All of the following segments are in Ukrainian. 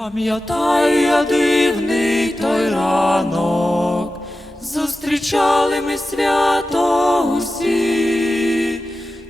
Пам'ятаю я дивний той ранок, зустрічали ми свято усі,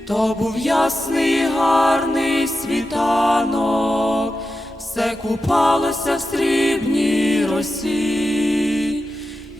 то був ясний гарний світанок, все купалося в срібній росі,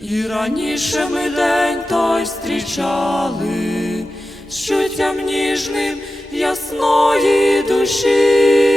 і раніше ми день той зустрічали, з чуттям ніжним ясної душі.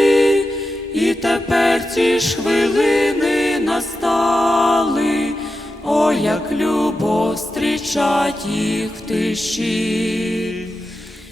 Тепер ті ж хвилини настали, о, як любо зустрічать їх в тиші.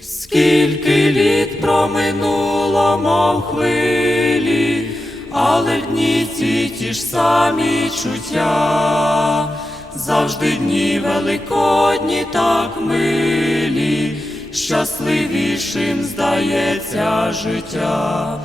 Скільки літ проминуло, мов хвилі, але дні ці ті ж самі чуття, завжди дні великодні так милі, щасливішим здається життя.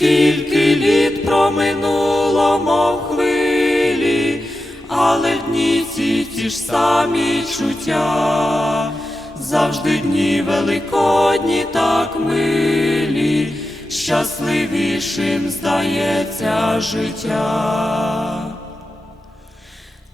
Скільки літ проминуло, мов хвилі, але дні ці ті ж самі чуття, завжди дні великодні так милі, щасливішим здається життя.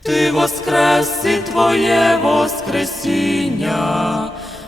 Ти воскрес і твоє воскресіння,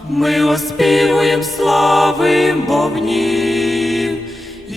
ми оспівуєм славим Богнім,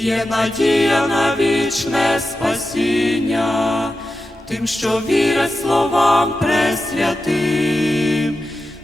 є надія на вічне спасіння, тим, що вірять словам пресвятим.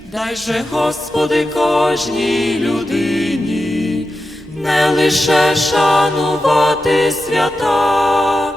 Дай же, Господи, кожній людині, не лише шанувати свята,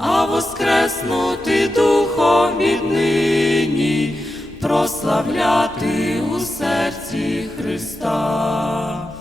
а воскреснути духом віднині, прославляти у серці Христа.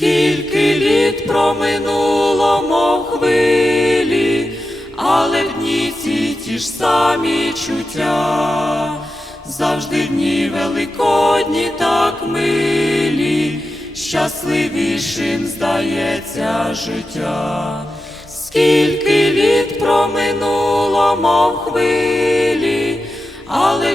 Скільки літ проминуло, мов хвилі, але в дні ці ті ж самі чуття, завжди дні великодні так милі, щасливішим здається життя. Скільки літ проминуло, мов хвилі, але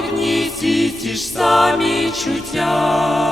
в дні ці ті ж самі чуття,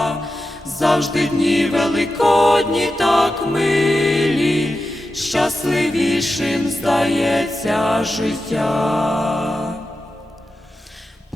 завжди дні великодні так милі, щасливішим здається життя.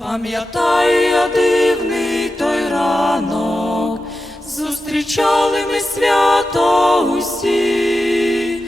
Пам'ятаю я дивний той ранок, зустрічали ми свято усі,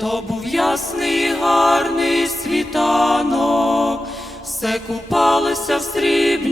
то був ясний гарний світанок, все купалося в срібній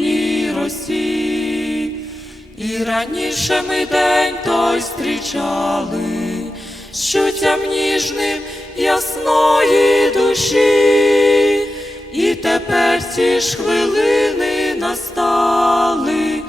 раніше ми день той зустрічали, з чуттям ніжним ясної душі. І тепер ці ж хвилини настали,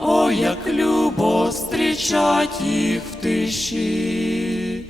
о, як любо зустрічать їх в тиші.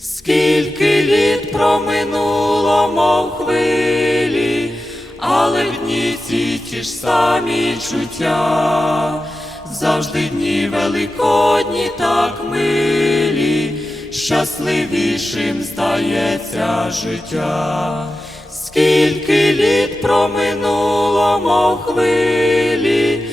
Скільки літ проминуло, мов хвилі, але в дні ці ті ж самі чуття, завжди дні великодні так милі, щасливішим здається життя. Скільки літ проминуло, мов хвилі,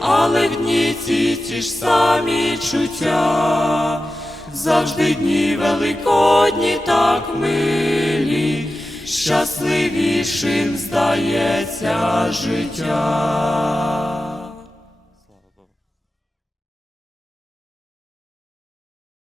але в дні ці ті ж самі чуття, завжди дні великодні так милі, щасливішим здається життя.